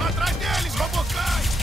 Atrás deles, Robocai!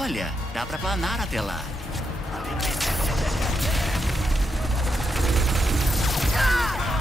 Olha, dá pra planar até lá.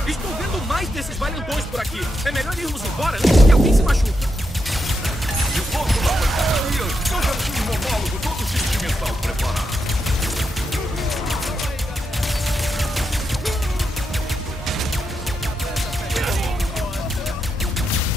Estou vendo mais desses valentões por aqui. É melhor irmos embora antes que alguém se machuque. De volta eu já tinha um monólogo todo sentimental preparado.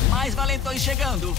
Mais valentões chegando.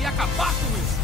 E acabar com isso.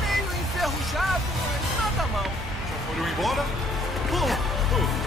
Meio enferrujado, mas nada mal. Já foram embora? E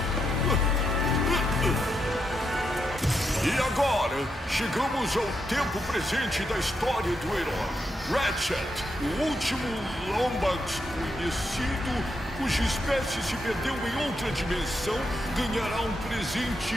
agora, chegamos ao tempo presente da história do herói. Ratchet, o último Lombax conhecido, cuja espécie se perdeu em outra dimensão, ganhará um presente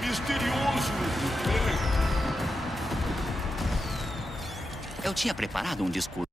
misterioso do tempo. Eu tinha preparado um discurso.